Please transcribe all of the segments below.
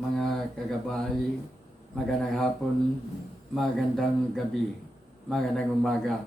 mga kagabay, magandang hapon, magandang gabi, magandang umaga,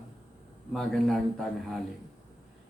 magandang tanghali.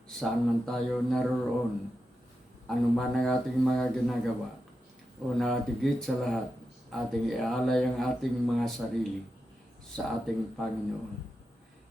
Saan man tayo naroon, ano man ang ating mga ginagawa, una at higit sa lahat, ating ialay ang ating mga sarili sa ating Panginoon.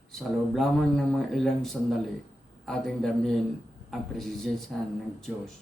Sa loob lamang ng mga ilang sandali, ating damin ang presensya ng Diyos.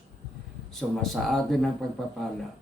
Sumasa atin ang pagpapala,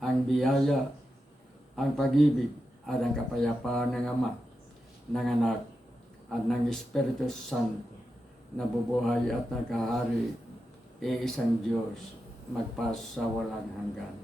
ang biyaya, ang pag-ibig, at ang kapayapaan ng Ama, ng Anak, at ng Espiritu Santo na bubuhay at nagkahari iisang Diyos magpas sa walang hanggan.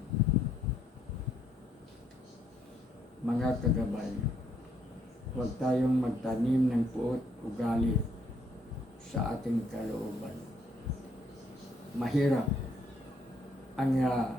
Mga kagabay, huwag tayong magtanim ng puot o galit sa ating kalooban. Mahirap ang ah,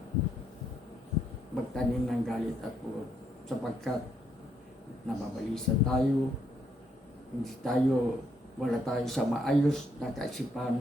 magtanim ng galit at puot sapagkat nababalisa tayo, hindi tayo, wala tayo sa maayos na kaisipan.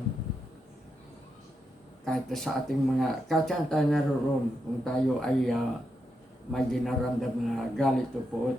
Kahit sa ating mga, kahit saan tayo naroon, kung tayo ay ah, may dinaramdam na galit o puot,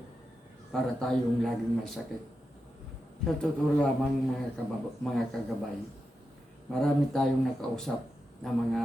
para tayong laging may sakit. Sa totoo lamang mga, kabab- mga kagabay, marami tayong nakausap na mga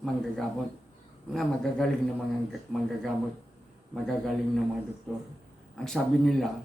manggagamot, mga magagaling na mga manggagamot, magagaling na mga doktor. Ang sabi nila,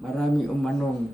marami umanong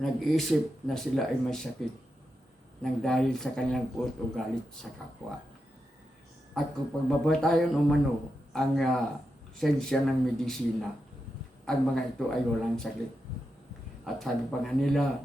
nag-isip na sila ay may sakit nang dahil sa kanilang puot o galit sa kapwa. At kung pagbabatayan umano ang uh, sensya ng medisina, ang mga ito ay walang sakit. At sabi pa nga nila,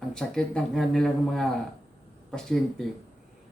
ang sakit ng kanilang mga pasyente,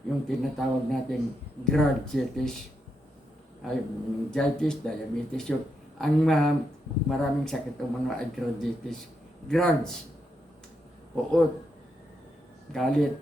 yung tinatawag natin graditis, ay meningitis, diabetes, yun. Ang uh, maraming sakit umano ay graditis. Grads, puot, galit,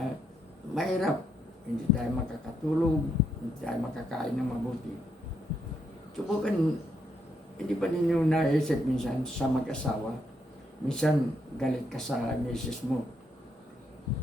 ah, mahirap. Hindi tayo makakatulog, hindi tayo makakain ng mabuti. Subukan, hindi pa ninyo naisip minsan sa mag-asawa. Minsan galit ka sa misis mo.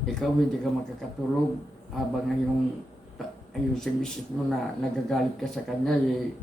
Ikaw hindi ka makakatulog habang yung ayun si misis mo na nagagalit ka sa kanya, eh,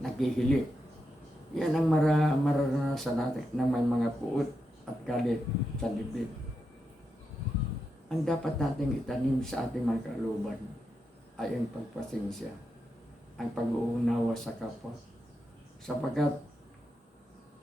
naghihili. Yan ang mara, mararanasan natin na may mga puot at galit sa dibdib ang dapat nating itanim sa ating mga kalooban ay ang pagpasensya, ang pag-uunawa sa kapwa. Sapagkat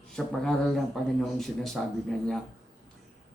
sa pangaral ng Panginoon sinasabi na niya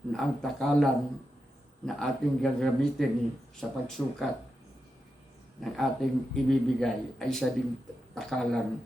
na ang takalan na ating gagamitin sa pagsukat ng ating ibibigay ay sa ding takalan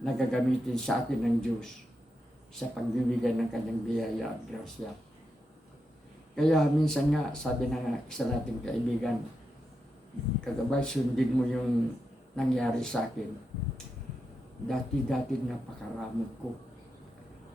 na gagamitin sa atin ng Diyos sa pagbibigay ng kanyang biyaya at grasya. Kaya minsan nga, sabi na nga isa nating kaibigan, kagabay, sundin mo yung nangyari sa akin. Dati-dati napakaramot ko.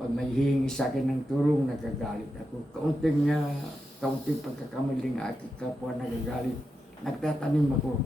Pag may hihingi sa akin ng tulong, nagagalit ako. Kaunting nga, kaunting pagkakamaling aking kapwa nagagalit. Nagtatanim ako.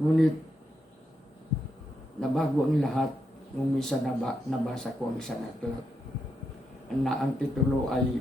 Ngunit, nabago ang lahat nung minsan naba, nabasa ko ang isang aklat na ang titulo ay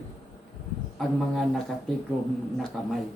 ang mga nakatikom na kamay.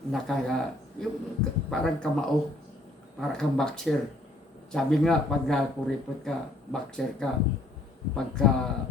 Naka, yung parang kamao, parang kang boxer. Sabi nga, pag kuripot ka, boxer ka. Pagka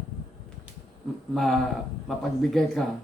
ma, mapagbigay ka,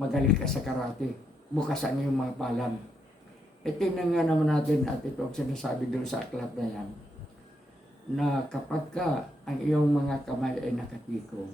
magaling ka sa karate. Bukas ang iyong mga palan. E tingnan nga naman natin at ito ang sinasabi doon sa aklat na yan na kapag ka ang iyong mga kamay ay nakatikom,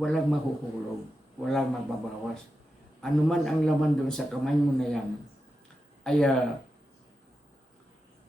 walang mahuhulog walang mababawas. Ano man ang laman doon sa kamay mo na yan, ay uh,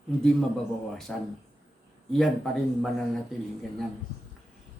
hindi mababawasan. Yan pa rin mananatiling ganyan.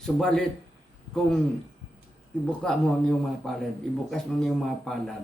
Subalit, kung ibuka mo ang iyong mga palad, ibukas mo ang iyong mga palad,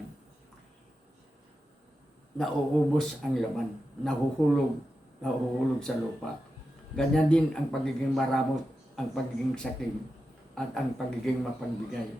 nauubos ang laman, nahuhulog, nahuhulog sa lupa. Ganyan din ang pagiging maramot, ang pagiging sakim, at ang pagiging mapagbigay.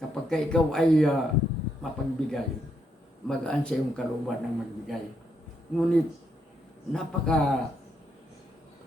Kapag ka ikaw ay uh, mapagbigay, magaan sa iyong kalooban ng magbigay. Ngunit napaka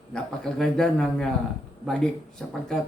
napakaganda ng uh, balik sapagkat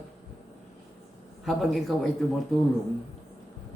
habang ikaw ay tumutulong,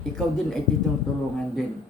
ikaw din ay tinutulungan din.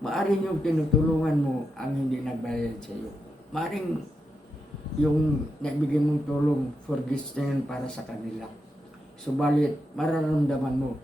Maaring yung tinutulungan mo ang hindi nagbayad sa iyo. Maaring yung naibigay mong tulong for na yun para sa kanila. Subalit, mararamdaman mo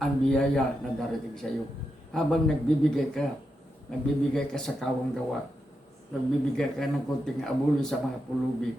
ang biyaya na darating sa iyo. Habang nagbibigay ka, nagbibigay ka sa kawang gawa, nagbibigay ka ng konting abulo sa mga pulubi,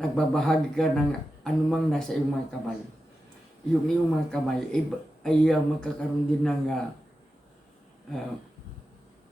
nagbabahagi ka ng anumang nasa iyong mga kamay. Yung iyong mga kamay ay, ay uh, magkakaroon din ng uh, uh,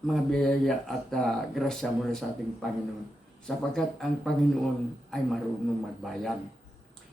mga biyaya at uh, grasya mula sa ating Panginoon. Sapagkat ang Panginoon ay marunong magbayad.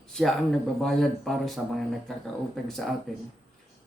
Siya ang nagbabayad para sa mga nagkakautang sa atin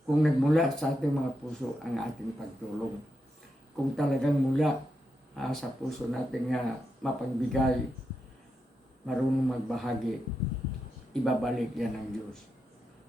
kung nagmula sa ating mga puso ang ating pagtulong. Kung talagang mula ah, sa puso natin nga mapagbigay, marunong magbahagi, ibabalik yan ng Diyos.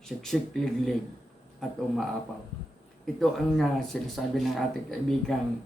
Siksik, liglig, at umaapaw. Ito ang uh, sinasabi ng ating kaibigang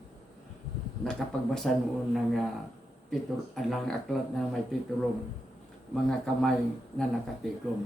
nakapagbasa noon ng uh, titul ng aklat na may titulong mga kamay na nakatikom.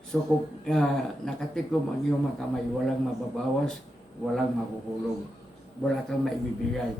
So kung uh, nakatikom ang iyong mga kamay, walang mababawas, walang mahuhulog, wala kang maibibigay.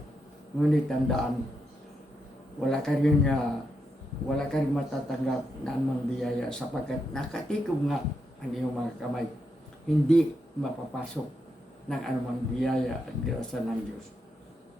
Ngunit tandaan, wala ka rin, uh, wala ka rin matatanggap na anumang biyaya sapagkat nakatikom nga ang iyong mga kamay. Hindi mapapasok ng anumang biyaya at grasa ng Diyos.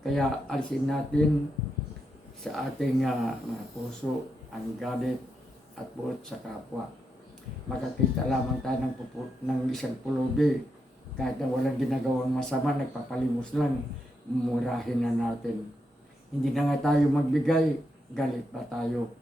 Kaya alisin natin sa ating uh, mga puso ang galit at buot sa kapwa. Makakita lamang tayo ng, ng isang pulubi kahit na walang ginagawang masama, nagpapalimos lang, murahin na natin. Hindi na nga tayo magbigay, galit pa tayo.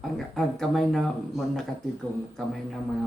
Ang, ang kamay na mo- nakatikong, kamay na mga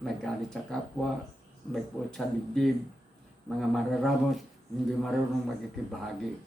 may galit sa kapwa, may puot sa dibdib, mga mararamot, hindi marunong magkikibahagi.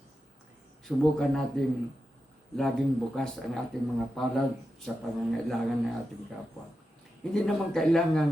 Subukan natin laging bukas ang ating mga palad sa pangangailangan ng ating kapwa. Hindi naman kailangan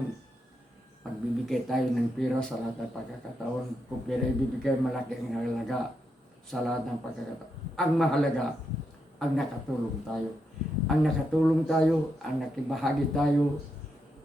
magbibigay tayo ng pera sa lahat ng pagkakataon. Kung pera ibibigay, malaki ang halaga sa lahat ng pagkakataon. Ang mahalaga, ang nakatulong tayo. Ang nakatulong tayo, ang nakibahagi tayo,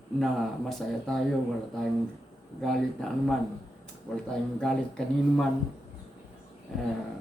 na masaya tayo, wala tayong galit na anuman, wala tayong galit kanino man, eh,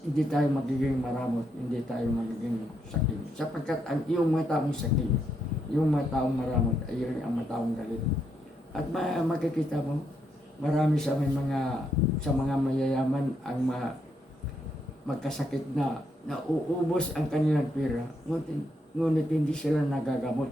hindi tayo magiging maramot, hindi tayo magiging sakim. Sapagkat ang iyong mga taong sakim, yung mga taong maramot, ay yun ang mga taong galit. At ma- makikita mo, marami sa mga sa mga mayayaman ang ma, magkasakit na nauubos ang kanilang pera, ngunit, ngunit hindi sila nagagamot.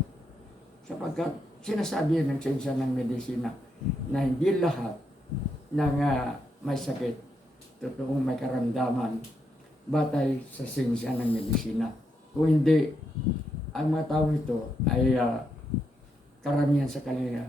Sapagkat sinasabi ng sensya ng medisina na hindi lahat ng ah, may sakit, totoong may karamdaman, batay sa sensya ng medisina. Kung hindi, ang mga tao ito ay ah, karamihan sa kanila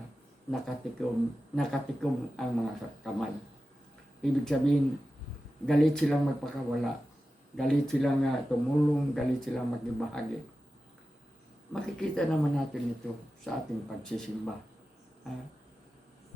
nakatikom, nakatikom ang mga kamay. Ibig sabihin, galit silang magpakawala, galit silang ah, tumulong, galit silang magibahagi. Makikita naman natin ito sa ating pagsisimba. Ah,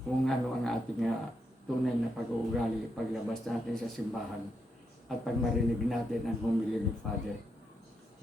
kung ano ang ating ah, tunay na pag-uugali paglabas natin sa simbahan at pag marinig natin ang homily ni Father.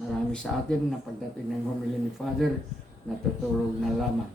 Marami sa atin na pagdating ng homily ni Father, natutulog na lamang.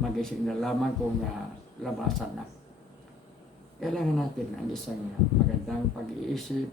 Magising na lamang kung uh, labasan na. Kailangan natin ang isang magandang pag-iisip,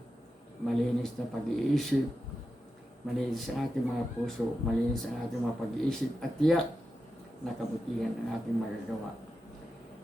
malinis na pag-iisip, malinis ang ating mga puso, malinis ang ating mga pag-iisip at tiyak na kabutihan ang ating magagawa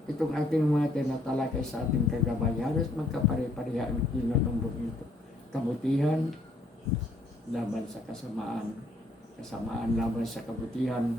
itong ating mga tinatalakay sa ating kagabay, halos magkapare-pareha ang tinutumbok nito. Kabutihan, laban sa kasamaan. Kasamaan laban sa kabutihan,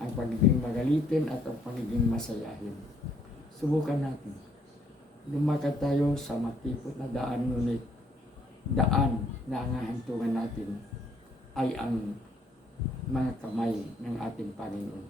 ang pagiging magalitin at ang pagiging masayahin. Subukan natin. Lumakad tayo sa matipot na daan, ngunit daan na ang hahantungan natin ay ang mga kamay ng ating Panginoon.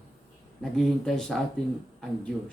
Naghihintay sa atin ang Diyos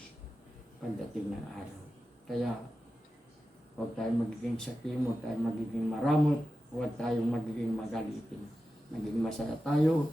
pagdating ng araw. Kaya, huwag tayong magiging sakim, huwag tayong magiging maramot, huwag tayong magiging magalitin. Maging masaya tayo,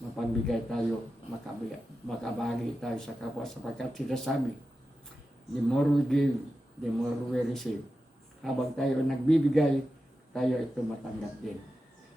mapagbigay tayo, makabigay, makabagi tayo sa kapwa sapagkat sinasabi, the more we give, the more we receive. Habang tayo nagbibigay, tayo ito matanggap din.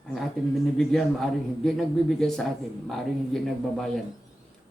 Ang ating binibigyan, maaring hindi nagbibigay sa atin, maaring hindi nagbabayan.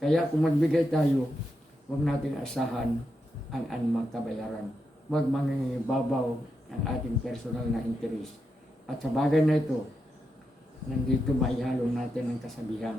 Kaya kung magbigay tayo, huwag natin asahan ang anumang kabayaran. Huwag mangingibabaw ang ating personal na interes. At sa bagay na ito, nandito maihalo natin ang kasabihan.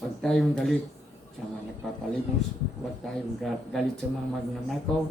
Huwag tayong galit sa mga nagpapalimos, huwag tayong ga- galit sa mga magnanakaw,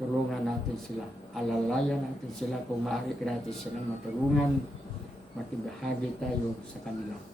tulungan natin sila. Alalayan natin sila kung maaari gratis silang matulungan, makibahagi tayo sa kanila.